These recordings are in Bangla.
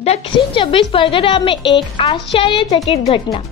दक्षिण 24 परगना में एक आश्चर्यचकित घटना।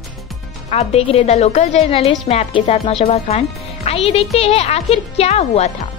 आप देख रहे द लोकल जर्नलिस्ट, मैं आपके साथ नौशबा खान। आइए देखते हैं आखिर क्या हुआ था।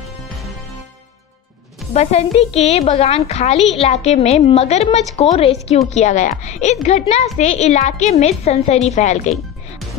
बसंती के बगान खाली इलाके में मगरमच्छ को रेस्क्यू किया गया। इस घटना से इलाके में सनसनी फैल गई।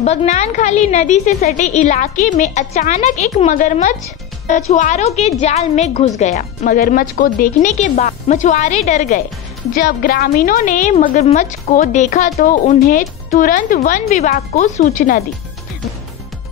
बगनान खाली नदी से सटे इलाके में अचानक एक मगरमच्छ मछुआरों के जाल में घुस गया। मगरमच्छ को देखने के बाद मछुआरे डर गए। जब ग्रामीणों ने मगरमच्छ को देखा तो उन्हें तुरंत वन विभाग को सूचना दी।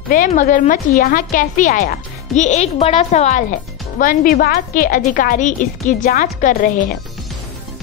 वे मगरमच्छ यहाँ कैसे आया? ये एक बड़ा सवाल है। वन विभाग के अधिकारी इसकी जाँच कर रहे हैं।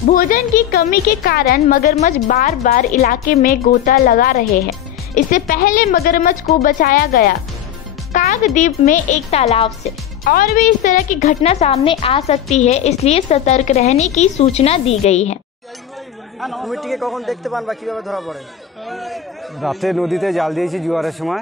भोजन की कमी के कारण मगरमच्छ बार बार इलाके में गोता लगा रहे हैं। इससे पहले मगरमच्छ को बचाया गया। काकद्वीप में एक तालाब से और भी इस तरह की घटना सामने आ सकती है इसलिए सतर्क रहने की सूचना दी गई है কুমিরটিকে কখন দেখতে পান বা কিভাবে ধরা পড়ে রাতে নদীতে জাল দিয়েছি জোয়ারের সময়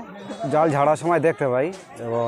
জাল ঝাড়ার সময় দেখতে পাই এবং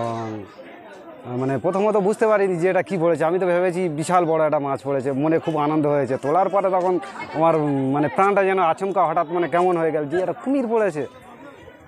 আহ, মানে প্রথমত বুঝতে পারিনি যে এটা কী পড়েছে আমি তো ভেবেছি বিশাল বড় একটা মাছ পড়েছে মনে খুব আনন্দ হয়েছে তোলার পরে তখন আমার উম, মানে প্রাণটা যেন আচমকা হঠাৎ মানে কেমন হয়ে গেল যে এটা কুমির পড়েছে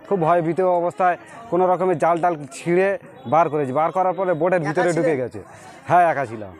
খুব ভয় ভীত অবস্থায় কোনো রকমের জাল টাল ছিঁড়ে বার করেছি। বার করার পরে বোটের ভিতরে ঢুকে গেছে। হ্যাঁ একা ছিলাম।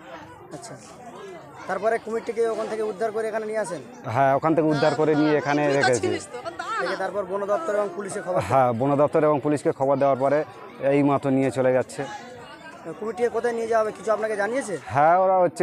আচ্ছা। তারপরে কুমিরটিকে ওখান থেকে উদ্ধার করে এখানে নিয়ে আসেন? হ্যাঁ ওখান থেকে উদ্ধার করে নিয়ে এখানে রেখেছি। তারপর বন দপ্তর এবং পুলিশে খবর হ্যাঁ বন দপ্তর এবং পুলিশকে খবর দেওয়ার পরে এই মাত্র নিয়ে চলে যাচ্ছে। কুমিরটিকে কোথায় নিয়ে যাওয়া হবে কিছু আপনাকে জানিয়েছে? হ্যাঁ ওরা হচ্ছে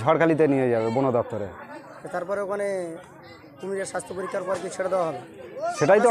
ঝড়খালিতে নিয়ে যাবে বন দপ্তরে। তারপরে ওখানে কুমিরের স্বাস্থ্য পরীক্ষার পর কি ছেড়ে দেওয়া হবে? সেটাই তো?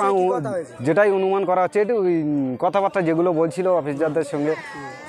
যেটাই অনুমান করা হচ্ছে ওই কথাবার্তা যেগুলো বলছিল অফিসারদের সঙ্গে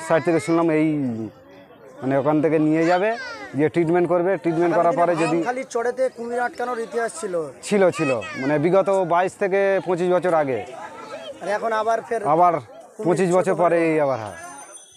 সাইড থেকে শুনলাম এই মানে ওখান থেকে নিয়ে যাবে যে ট্রিটমেন্ট করবে ট্রিটমেন্ট করার পরে যদি খালি চড়েতে কুমির আটকানোর ইতিহাস ছিল। ছিল ছিল। মানে বিগত বাইশ থেকে পঁচিশ বছর আগে। আর এখন আবার ফের আবার পঁচিশ বছর পরে আবার হ্যাঁ।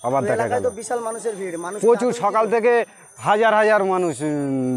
আবার দেখা গেল তো বিশাল মানুষের ভিড় মানুষ প্রচুর সকাল থেকে হাজার হাজার মানুষ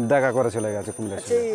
দেখা করে চলে গেছে। সেই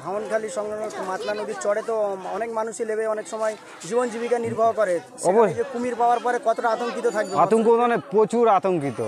ভাঙনখালি সংলগ্ন মাতলা নদীর চড়ে তো অনেক মানুষই লেবে অনেক সময় জীবন জীবিকা নির্বাহ করে অবশ্যই। কুমির পাওয়ার পরে কতটা আতঙ্কিত থাকবে আতঙ্ক মানে প্রচুর আতঙ্কিত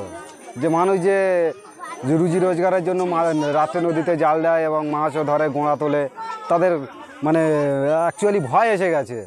যে মানুষ যে রুজি রোজগারের জন্য মা- রাতে নদীতে জাল দেয় এবং মাছও ধরে গোঁড়া তোলে তাদের মানে অ্যাকচুয়ালি ভয় এসে গেছে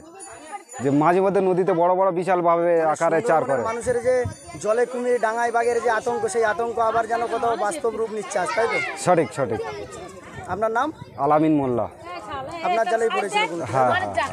যে মাঝে মধ্যে নদীতে বড় বড় বিশালভাবে আকারে চার করে। মানুষের যে জলে কুমির ডাঙায় বাঘের যে আতঙ্ক সেই আতঙ্ক আবার যেন কোথাও বাস্তব রূপ নিচ্ছে আজ তাই তো? সঠিক সঠিক। আপনার নাম? আলামিন মোল্লা। আপনার জলেই পড়েছিল হ্যাঁ হ্যাঁ হ্যাঁ।